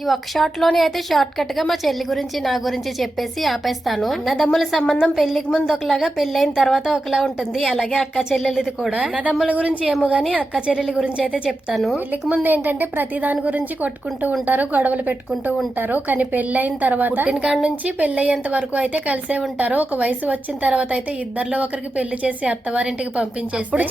ఈ ఒక షార్ట్లోనే అయితే షార్ట్ కట్గా మా చెల్లి గురించి నా గురించి చెప్పేసి ఆపేస్తాను. అన్నదమ్ముల సంబంధం పెళ్ళికి ముందు ఒకలాగా పెళ్ళైన తర్వాత ఒకలా ఉంటుంది. అలాగే అక్క చెల్లెలిది కూడా. అన్నదమ్ముల గురించి ఏమో గానీ అక్క చెల్లెలి గురించి అయితే చెప్తాను. పెళ్ళికి ముందు ఏంటంటే ప్రతి దాని గురించి కొట్టుకుంటూ ఉంటారు గొడవలు పెట్టుకుంటూ ఉంటారు. కానీ పెళ్ళైన తర్వాత పుట్టినకాడ నుంచి పెళ్ళయ్యేంత వరకు అయితే కలిసే ఉంటారు. ఒక వయసు వచ్చిన తర్వాత అయితే ఇద్దరిలో ఒకరికి పెళ్ళి చేసి అత్తవారింటికి పంపించేసి ఇప్పుడు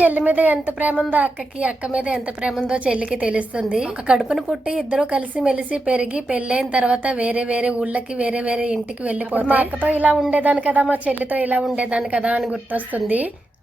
చెల్లి మీద ఎంత ప్రేమ ఉందో అక్కకి అక్క మీద ఎంత ప్రేమ ఉందో చెల్లికి తెలుస్తుంది. ఒక కడుపును పుట్టి ఇద్దరు కలిసి మెలిసి పెరిగి పెళ్ళైన తర్వాత వేరే వేరే ఊళ్ళకి వేరే వేరే ఇంటికి వెళ్ళిపోయి మా అక్కతో ఇలా ఉండేదాన్ని కదా మా చెల్లితో ఇలా ఉండేదాన్ని కదా అని గుర్తొస్తుంది.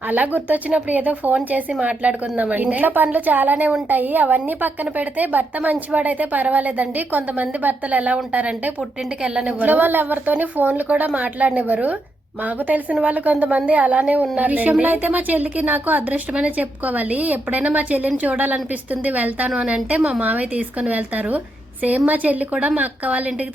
అలా గుర్తొచ్చినప్పుడు ఏదో ఫోన్ చేసి మాట్లాడుకుందాం ఇంట్లో పనులు చాలానే ఉంటాయి. అవన్నీ పక్కన పెడితే భర్త మంచివాడైతే పర్వాలేదండి. కొంతమంది భర్తలు ఎలా ఉంటారంటే పుట్టింటికి వెళ్ళనివ్వరు. వాళ్ళు ఎవరితోని ఫోన్లు కూడా మాట్లాడనివ్వరు. మాకు తెలిసిన వాళ్ళు కొంతమంది అలానే ఉన్నారు విషయంలో అయితే మా చెల్లికి నాకు అదృష్టమనే చెప్పుకోవాలి. ఎప్పుడైనా మా చెల్లిని చూడాలనిపిస్తుంది వెళ్తాను అని అంటే మా మావయ్య తీసుకుని వెళ్తారు. సేమ్ మా చెల్లి కూడా మా అక్క వాళ్ళ ఇంటికి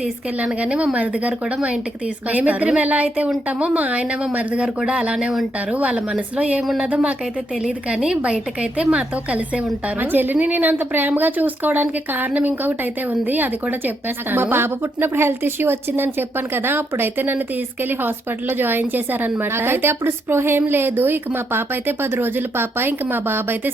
తీసుకెళ్ళాను కానీ మా మరిది గారు కూడా మా ఇంటికి తీసుకెళ్ళి మేమిద్దరం ఎలా అయితే ఉంటామో మా ఆయన మా మరిది గారు కూడా అలానే ఉంటారు. వాళ్ళ మనసులో ఏమున్నదో మాకైతే తెలియదు కానీ బయటకైతే మాతో కలిసే ఉంటారు. మా చెల్లిని నేను అంత ప్రేమగా చూసుకోవడానికి కారణం ఇంకొకటి అయితే ఉంది. అది కూడా చెప్పేస్తాను. మా పాప పుట్టినప్పుడు హెల్త్ ఇష్యూ వచ్చిందని చెప్పాను కదా అప్పుడైతే నన్ను తీసుకెళ్ళి హాస్పిటల్లో జాయిన్ చేశారనమాట నాకైతే అప్పుడు స్పృహ ఏం లేదు. ఇక మా పాప అయితే పది రోజుల పాప ఇంకా మా బాబు అయితే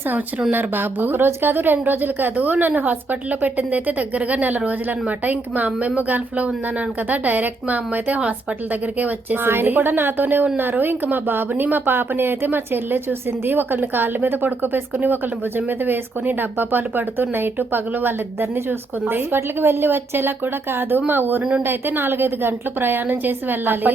సంవత్సరం ఉన్నారు బాబు. ఒక రోజు కాదు రెండు రోజులు కాదు. నన్ను హాస్పిటల్లో పెట్టింది అయితే దగ్గరగా నెల రోజులు అనమాట ఇంక మా అమ్మేమో గల్ఫ్లో ఉందన్నాను కదా డైరెక్ట్ మా అమ్మ అయితే హాస్పిటల్ దగ్గరికే వచ్చేసి ఆయన కూడా నాతోనే ఉన్నారు. ఇంకా మా బాబుని మా పాపని అయితే మా చెల్లె చూసింది. ఒకరిని కాళ్ళ మీద పడుకోపేసుకుని ఒకరిని భుజం మీద వేసుకుని డబ్బా పాలు పడుతూ నైట్ పగలు వాళ్ళిద్దరిని చూసుకుంది. హాస్పిటల్కి వెళ్ళి వచ్చేలా కూడా కాదు. మా ఊరు నుండి అయితే నాలుగైదు గంటలు ప్రయాణం చేసి వెళ్ళాలి.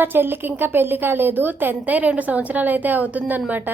మా చెల్లికి ఇంకా పెళ్ళి కాలేదు. టెన్త్ రెండు సంవత్సరాలు అయితే అవుతుందన్నమాట.